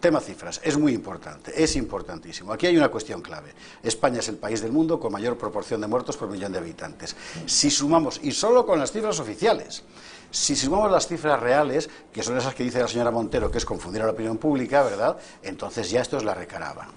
Tema cifras, es muy importante, es importantísimo. Aquí hay una cuestión clave. España es el país del mundo con mayor proporción de muertos por millón de habitantes. Si sumamos, y solo con las cifras oficiales, si sumamos las cifras reales, que son esas que dice la señora Montero, que es confundir a la opinión pública, ¿verdad? Entonces ya esto es la recaraba.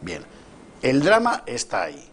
Bien, el drama está ahí.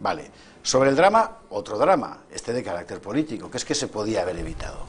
Vale. Sobre el drama, otro drama, este de carácter político, que es que se podía haber evitado.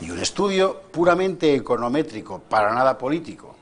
Y un estudio puramente econométrico, para nada político,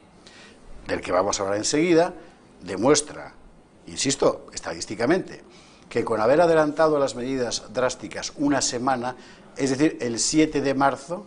del que vamos a hablar enseguida, demuestra, insisto, estadísticamente, que con haber adelantado las medidas drásticas una semana, es decir, el 7 de marzo,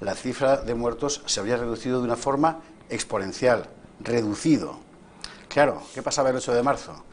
la cifra de muertos se habría reducido de una forma exponencial, reducido. Claro, ¿qué pasaba el 8 de marzo?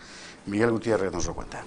Miguel Gutiérrez nos lo cuenta.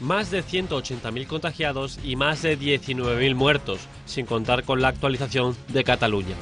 Más de 180.000 contagiados y más de 19.000 muertos, sin contar con la actualización de Cataluña.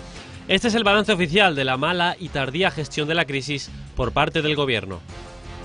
Este es el balance oficial de la mala y tardía gestión de la crisis por parte del Gobierno.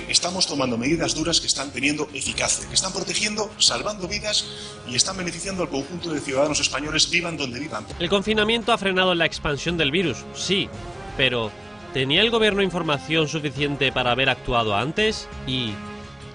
Estamos tomando medidas duras que están teniendo eficacia, que están protegiendo, salvando vidas y están beneficiando al conjunto de ciudadanos españoles, vivan donde vivan. El confinamiento ha frenado la expansión del virus, sí, pero ¿tenía el Gobierno información suficiente para haber actuado antes? ¿Y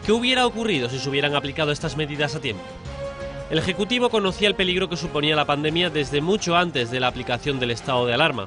¿Qué hubiera ocurrido si se hubieran aplicado estas medidas a tiempo? El Ejecutivo conocía el peligro que suponía la pandemia desde mucho antes de la aplicación del estado de alarma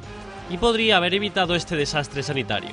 y podría haber evitado este desastre sanitario.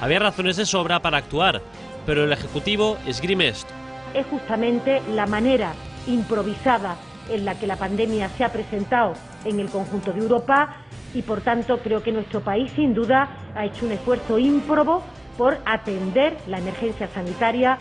Había razones de sobra para actuar, pero el Ejecutivo esgrime esto. Es justamente la manera improvisada en la que la pandemia se ha presentado en el conjunto de Europa y por tanto creo que nuestro país sin duda ha hecho un esfuerzo ímprobo por atender la emergencia sanitaria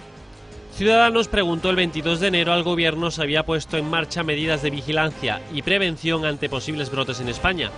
Ciudadanos preguntó el 22 de enero al gobierno si había puesto en marcha medidas de vigilancia y prevención ante posibles brotes en España.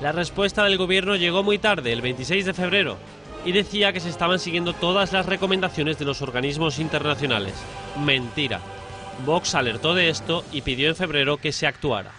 La respuesta del gobierno llegó muy tarde, el 26 de febrero, y decía que se estaban siguiendo todas las recomendaciones de los organismos internacionales. Mentira. Vox alertó de esto y pidió en febrero que se actuara.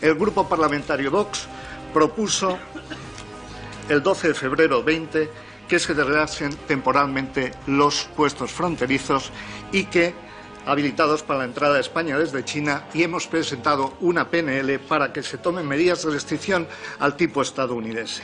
El grupo parlamentario Vox propuso el 12 de febrero 20 que se derrasen temporalmente los puestos fronterizos y que habilitados para la entrada de España desde China y hemos presentado una PNL para que se tomen medidas de restricción al tipo estadounidense.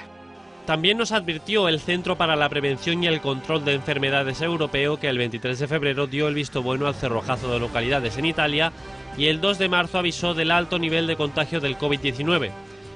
También nos advirtió el Centro para la Prevención y el Control de Enfermedades Europeo que el 23 de febrero dio el visto bueno al cerrojazo de localidades en Italia y el 2 de marzo avisó del alto nivel de contagio del COVID-19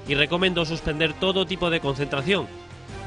y recomendó suspender todo tipo de concentración,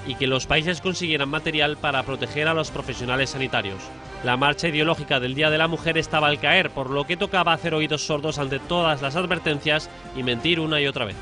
y que los países consiguieran material para proteger a los profesionales sanitarios. La marcha ideológica del Día de la Mujer estaba al caer, por lo que tocaba hacer oídos sordos ante todas las advertencias y mentir una y otra vez.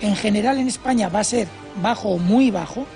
En general en España va a ser bajo o muy bajo,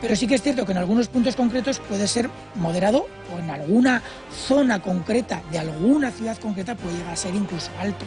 pero sí que es cierto que en algunos puntos concretos puede ser moderado o en alguna zona concreta de alguna ciudad concreta puede llegar a ser incluso alto.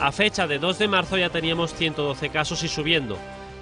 A fecha de 2 de marzo ya teníamos 112 casos y subiendo.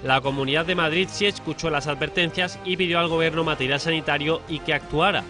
La Comunidad de Madrid sí escuchó las advertencias y pidió al gobierno material sanitario y que actuara,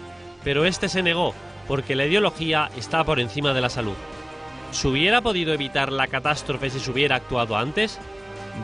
pero este se negó porque la ideología está por encima de la salud. ¿Se hubiera podido evitar la catástrofe si se hubiera actuado antes?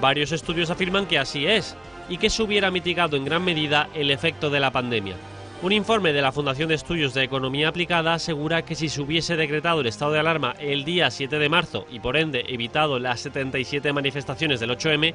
Varios estudios afirman que así es y que se hubiera mitigado en gran medida el efecto de la pandemia. Un informe de la Fundación de Estudios de Economía Aplicada asegura que si se hubiese decretado el estado de alarma el día 7 de marzo y por ende evitado las 77 manifestaciones del 8M,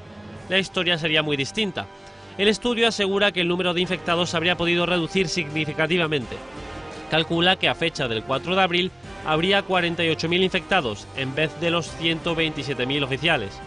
la historia sería muy distinta. El estudio asegura que el número de infectados habría podido reducir significativamente. Calcula que a fecha del 4 de abril habría 48.000 infectados en vez de los 127.000 oficiales.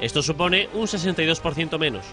Esto supone un 62% menos.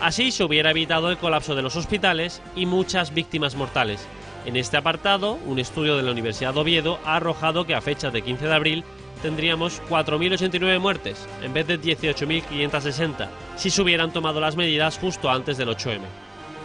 Así se hubiera evitado el colapso de los hospitales y muchas víctimas mortales. En este apartado, un estudio de la Universidad de Oviedo ha arrojado que a fecha de 15 de abril tendríamos 4.089 muertes en vez de 18.560 si se hubieran tomado las medidas justo antes del 8M.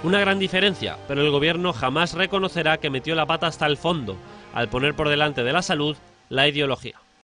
Una gran diferencia, pero el gobierno jamás reconocerá que metió la pata hasta el fondo al poner por delante de la salud la ideología.